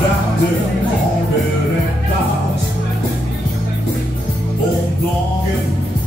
Trakten har berättat om dagen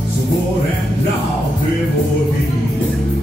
som går en över vår bil.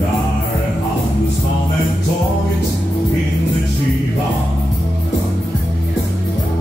Där handelsmannen tagit in en skiva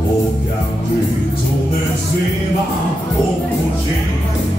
och countrytonen sveva upp på kind.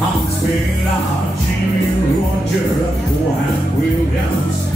Han spelar Jimmy Roger och Hank Williams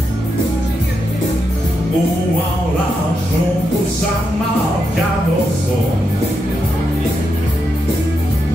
och alla som på samma karossong.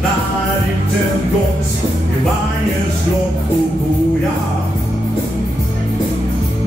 När rykten gått i varje slott och boja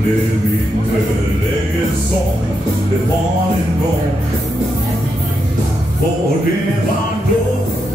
blev inte längre som det var en gång. För det var då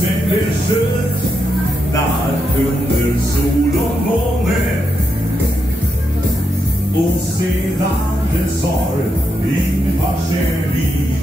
och sen blev där under sol och måne. Och sedan den har Ingvar Kjellin.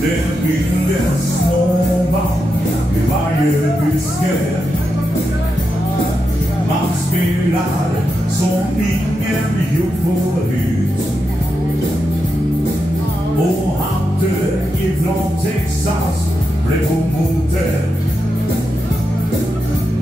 Den bilden småman i varje buske. Man spelar som ingen gjort förut. Och hatten ifrån Texas blev på modet.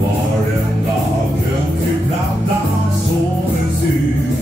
Varenda countryplatta såldes ut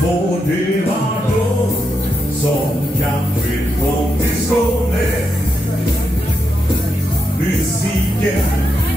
För det var då som countryn kom till Skåne? Musiken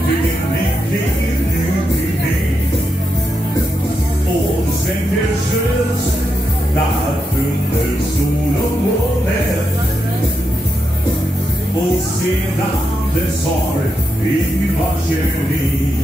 fick en riktig utbildning Och det sjöss, natt under sol och måne. Och sedan dess har Ingvar Kjellin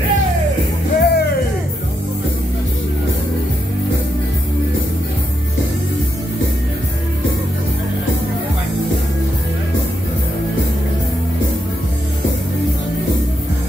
Hey! Hey!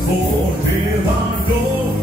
För det var då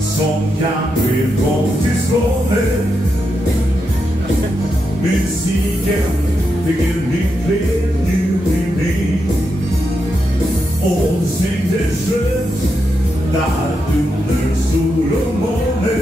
som Gabriel kom till Skåne Musiken fick en lycklig där under sol och måne?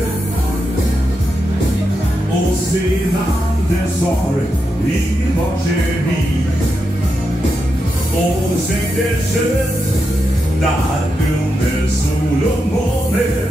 Och sedan dess har ingen varit geni och det kött där under sol och måne?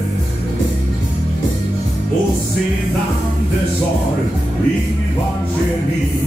Och sedan dess har ingen varit geni